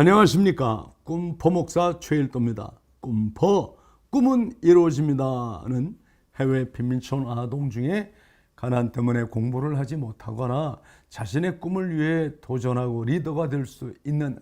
안녕하십니까 꿈퍼 목사 최일도입니다. 꿈퍼 꿈은 이루어집니다는 해외 빈민촌 아동 중에 가난 때문에 공부를 하지 못하거나 자신의 꿈을 위해 도전하고 리더가 될 수 있는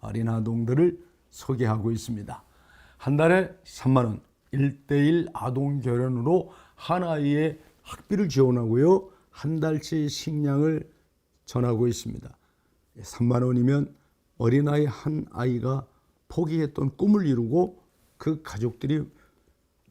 어린 아동들을 소개하고 있습니다. 한 달에 3만 원 1대1 아동 결연으로 한 아이의 학비를 지원하고요. 한 달치 식량을 전하고 있습니다. 3만 원이면 어린아이 한 아이가 포기했던 꿈을 이루고 그 가족들이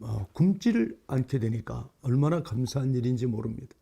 어, 굶지를 않게 되니까 얼마나 감사한 일인지 모릅니다.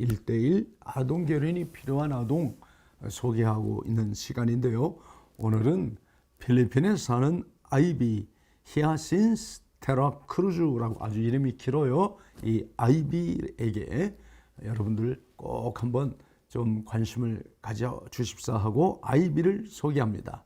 1대1 아동 결연이 필요한 아동 소개하고 있는 시간인데요. 오늘은 필리핀에 사는 아이비 히아신스 테라 크루즈라고 아주 이름이 길어요. 이 아이비에게 여러분들 꼭 한번 좀 관심을 가져 주십사 하고 아이비를 소개합니다.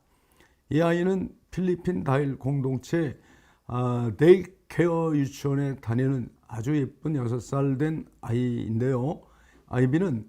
이 아이는 필리핀 다일 공동체 아, 데이케어 유치원에 다니는 아주 예쁜 6살 된 아이인데요. 아이비는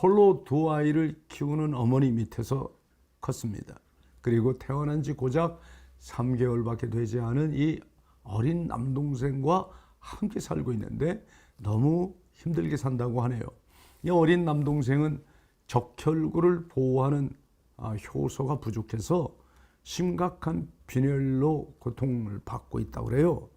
홀로 두 아이를 키우는 어머니 밑에서 컸습니다. 그리고 태어난 지 고작 3개월밖에 되지 않은 이 어린 남동생과 함께 살고 있는데 너무 힘들게 산다고 하네요. 이 어린 남동생은 적혈구를 보호하는 아, 효소가 부족해서 심각한 빈혈로 고통을 받고 있다고 그래요.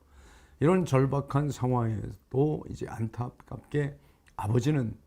이런 절박한 상황에도 이제 안타깝게 아버지는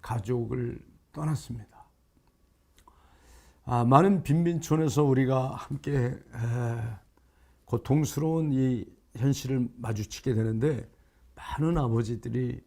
가족을 떠났습니다. 아, 많은 빈민촌에서 우리가 함께 에, 고통스러운 이 현실을 마주치게 되는데 많은 아버지들이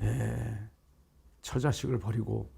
에, 처자식을 버리고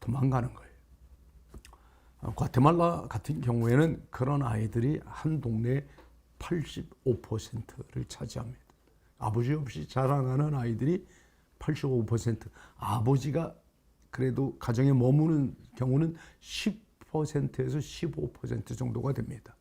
도망가는 거예요. 어, 과테말라 같은 경우에는 그런 아이들이 한 동네 85%를 차지합니다. 아버지 없이 자라나는 아이들이 85% 아버지가 그래도 가정에 머무는 경우는 10%에서 15% 정도가 됩니다.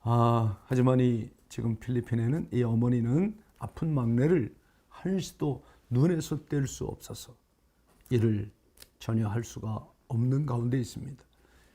아, 하지만 이 지금 필리핀에는 이 어머니는 아픈 막내를 한시도 눈에서 뗄 수 없어서 일을 전혀 할 수가 없는 가운데 있습니다.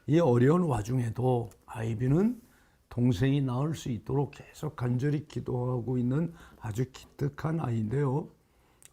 이 어려운 와중에도 아이비는 동생이 나을 수 있도록 계속 간절히 기도하고 있는 아주 기특한 아이인데요.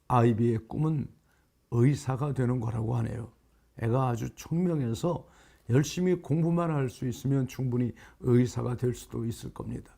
아이비의 꿈은 의사가 되는 거라고 하네요. 애가 아주 총명해서 열심히 공부만 할 수 있으면 충분히 의사가 될 수도 있을 겁니다.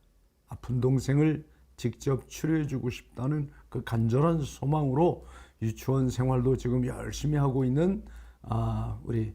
아픈 동생을 직접 치료해주고 싶다는 그 간절한 소망으로 유치원 생활도 지금 열심히 하고 있는 아, 우리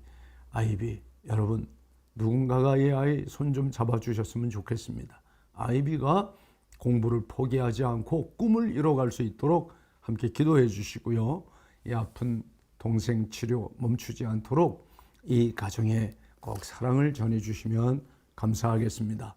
아이비 여러분 누군가가 이 아이 손 좀 잡아주셨으면 좋겠습니다. 아이비가 공부를 포기하지 않고 꿈을 이뤄갈 수 있도록 함께 기도해 주시고요. 이 아픈 동생 치료 멈추지 않도록 이 가정에 꼭 사랑을 전해 주시면 감사하겠습니다.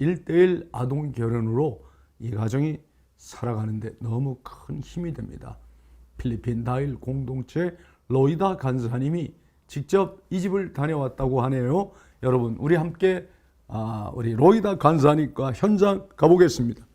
1대1 아동 결혼으로 이 가정이 살아가는데 너무 큰 힘이 됩니다. 필리핀 다일 공동체 로이다 간사님이 직접 이 집을 다녀왔다고 하네요. 여러분, 우리 함께 아, 우리 로이다 간사님과 현장 가보겠습니다.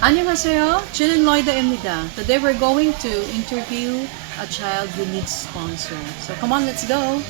안녕하세요. 저는 로이다입니다. Today we're going to interview a child who needs sponsor. So come on, let's go.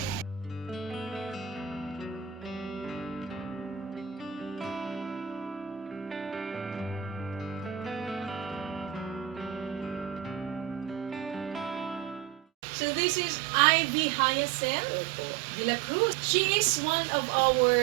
So this is Ivy Hyacinth de la Cruz. She is one of our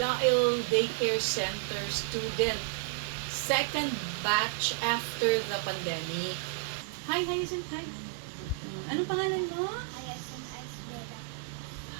Dail Daycare Center student second batch after the pandemic. Hi, Hyacinth. Hi. Anong pangalan mo? Hyacinth Ice Bella.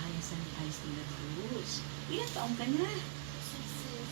Hyacinth Ice de la Cruz. Ilan taong ka na? Six years old.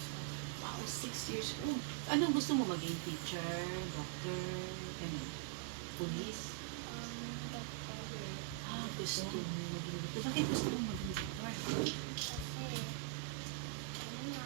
Wow, six years old. Anong gusto mo maging teacher, doctor, ganun? Police? Gusto mo maging doctor. Bakit gusto mo maging nga,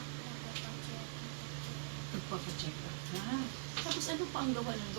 nagpapacheck. Up ka. Tapos ano pa ang gawa ng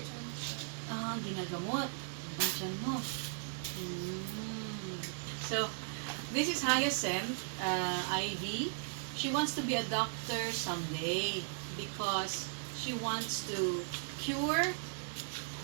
chance. Ah, ginagamot. Ang tiyan mo. So, this is Hyacinth, uh, Ivy. She wants to be a doctor someday because she wants to cure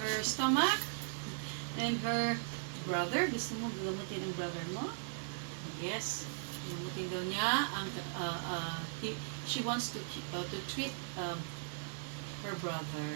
her stomach and her brother. Gusto mo gamutin ang brother mo? Yes. Gamutin daw niya ang uh, uh, he, she wants to uh, to treat um, her brother.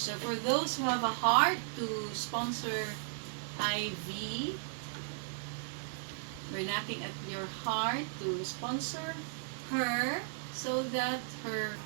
So for those who have a heart to sponsor IV, we're knocking at your heart to sponsor her so that her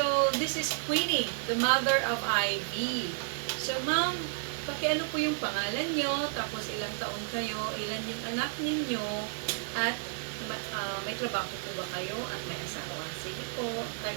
So, this is Queenie, the mother of Ivy. So, ma'am, pakiano po yung pangalan nyo, tapos ilang taon kayo, ilan yung anak ninyo, at ah, may trabaho po ba kayo, at may asawa. Sige po,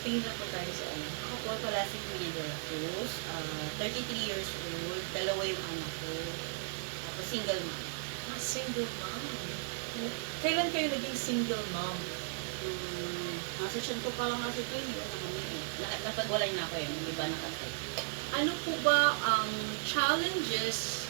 tingin na po tayo sa ano. Ako po, wala si Kuya De La Cruz. ah, 33 years old. Dalawa yung anak ko. Tapos single mom. Ah, single mom. Kailan kayo naging single mom? Um, nasa tiyan ko pa lang kasi ito kami eh. Na- Napagwalay na ako eh. Iba nakasay. Ano po ba ang challenges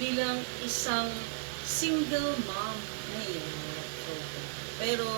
bilang isang single mom? Mahirap. So, pero,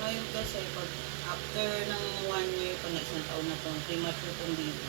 ngayon kasi pag after ng one year, pag na isang taon na itong premature kong baby,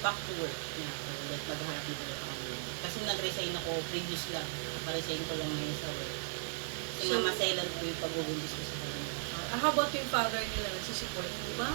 back to work na ako. Like, magharap na talaga. Kasi nag-resign ako previous lang. Pa-resign ko lang ngayon sa work. So- mamasailan ko yung pag-ubundis ko sa kanila. Ah, how about yung father nila? Nagsusupport mo ba?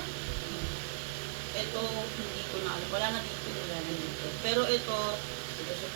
Ito, hindi ko na alam. Wala na dito, wala na dito. Pero ito,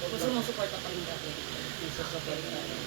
kung sumusuporta pa rin dati. Nagsusupport na rin.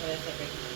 Kaya separate na.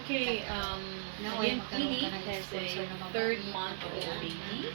Okay, um, Now, ka ng has a na third month old baby.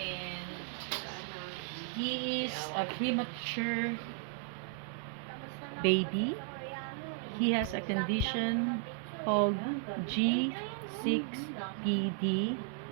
And He is a premature baby. He has a condition called G6PD,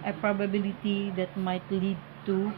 a probability that might lead to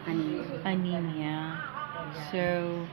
anemia. So,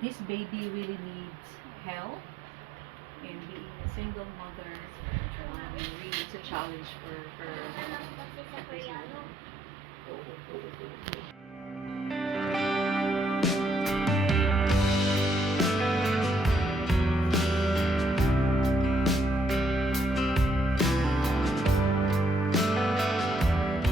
this baby really needs help. And being a single mother, um, really it's a challenge for her. Annyeonghaseyo.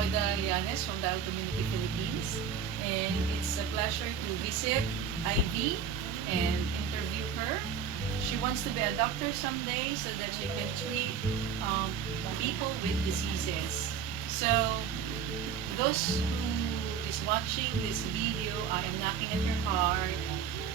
Loida Lianes from Dial Community Philippines. And it's a pleasure to visit Ivy and interview her. She wants to be a doctor someday so that she can treat um, people with diseases. So, those who is watching this video, I am knocking at your heart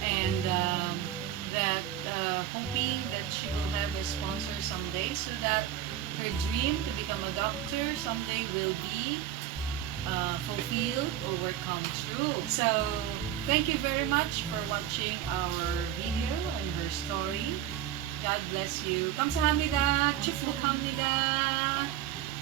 and um, that uh, hoping that she will have a sponsor someday so that her dream to become a doctor someday will be uh, fulfilled or will come true. So, thank you very much for watching our video and her story. God bless you. Kamsahamnida! Chukbukhamnida!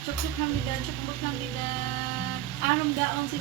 Chukbukhamnida! Chukbukhamnida! Aram daong si